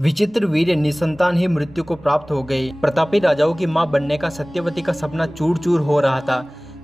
विचित्र वीर निसंतान ही मृत्यु को प्राप्त हो गए प्रतापी राजाओं की माँ बनने का सत्यवती का सपना चूर चूर हो रहा था।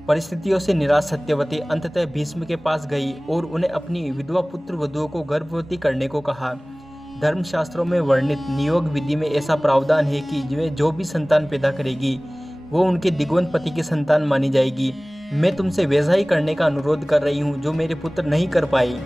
परिस्थितियों से निराश सत्यवती अंततः भीष्म के पास गई और उन्हें अपनी विधवा पुत्र वधुओं को गर्भवती करने को कहा। धर्मशास्त्रों में वर्णित नियोग विधि में ऐसा प्रावधान है कि वे जो भी संतान पैदा करेगी, वो उनके दिग्वंत पति की संतान मानी जाएगी। मैं तुमसे वैसा ही करने का अनुरोध कर रही हूँ जो मेरे पुत्र नहीं कर पाई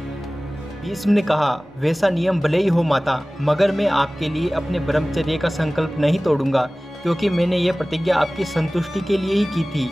भीष्म ने कहा, वैसा नियम भले ही हो माता, मगर मैं आपके लिए अपने ब्रह्मचर्य का संकल्प नहीं तोड़ूँगा, क्योंकि मैंने यह प्रतिज्ञा आपकी संतुष्टि के लिए ही की थी।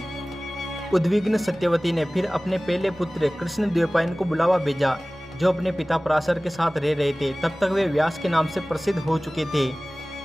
उद्विग्न सत्यवती ने फिर अपने पहले पुत्र कृष्ण द्वैपायन को बुलावा भेजा, जो अपने पिता पराशर के साथ रह रहे थे, तब तक वे व्यास के नाम से प्रसिद्ध हो चुके थे।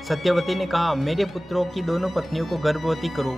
सत्यवती ने कहा, मेरे पुत्रों की दोनों पत्नियों को गर्भवती करो।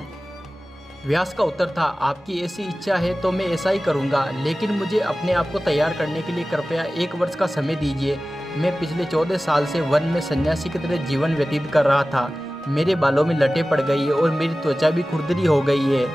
व्यास का उत्तर था, आपकी ऐसी इच्छा है तो मैं ऐसा ही करूँगा, लेकिन मुझे अपने आप को तैयार करने के लिए कृपया एक वर्ष का समय दीजिए। मैं पिछले चौदह साल से वन में सन्यासी की तरह जीवन व्यतीत कर रहा था। मेरे बालों में लटे पड़ गई है और मेरी त्वचा भी खुरदरी हो गई है।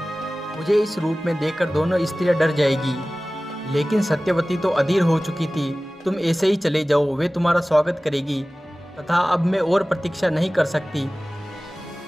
मुझे इस रूप में देखकर दोनों स्त्रियाँ डर जाएगी। लेकिन सत्यवती तो अधीर हो चुकी थी। तुम ऐसे ही चले जाओ, वे तुम्हारा स्वागत करेगी। तथा अब मैं और प्रतीक्षा नहीं कर सकती।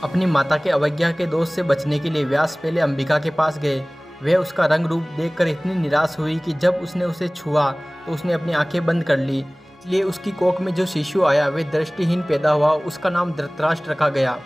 अपनी माता के अवज्ञा के दोष से बचने के लिए व्यास पहले अंबिका के पास गए। वह उसका रंग रूप देखकर इतनी निराश हुई कि जब उसने उसे छुआ तो उसने अपनी आँखें बंद कर ली। इसलिए उसकी कोख में जो शिशु आया, वह दृष्टिहीन पैदा हुआ, उसका नाम धृतराष्ट्र रखा गया।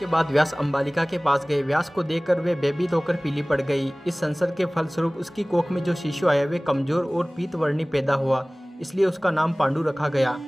के बाद व्यास अंबालिका के पास गए। व्यास को देखकर वे बेबीत होकर पीली पड़ गई। इस संसद के फलस्वरूप उसकी कोख में जो शिशु आया वे कमज़ोर और पीतवर्णी पैदा हुआ। इसलिए उसका नाम पांडु रखा गया।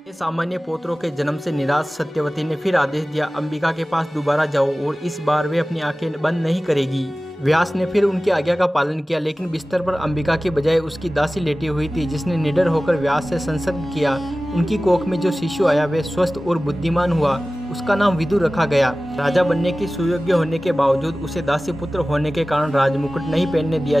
सामान्य पोत्रों के जन्म से निराश सत्यवती ने फिर आदेश दिया, अंबिका के पास दोबारा जाओ और इस बार वे अपनी आँखें बंद नहीं करेगी। व्यास ने फिर उनकी आज्ञा का पालन किया, लेकिन बिस्तर पर अंबिका के बजाय उसकी दासी लेटी हुई थी, जिसने निडर होकर व्यास से संसद किया। उनकी कोख में जो शिशु आया, वह स्वस्थ और बुद्धिमान हुआ। उसका नाम विदुर रखा गया। राजा बनने की सुयोग्य होने के बावजूद उसे दासी पुत्र होने के कारण राजमुकुट नहीं पहनने दिया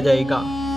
जाएगा।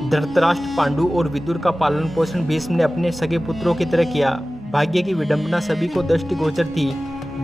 धृतराष्ट्र, पांडु और विदुर का पालन पोषण भीष्म ने अपने सगे पुत्रों की तरह किया। भाग्य की विडंबना सभी को दृष्टिगोचर थी।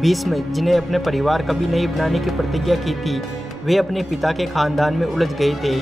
भीष्म, जिन्हें अपने परिवार कभी नहीं बनाने की प्रतिज्ञा की थी, वे अपने पिता के खानदान में उलझ गए थे,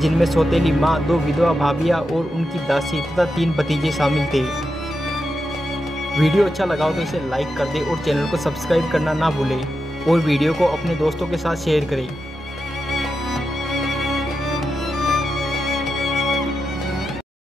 जिनमें सौतेली माँ, दो विधवा भाभिया और उनकी दासी तथा तीन भतीजे शामिल थे। वीडियो अच्छा लगा तो इसे लाइक कर दे और चैनल को सब्सक्राइब करना ना भूलें और वीडियो को अपने दोस्तों के साथ शेयर करें।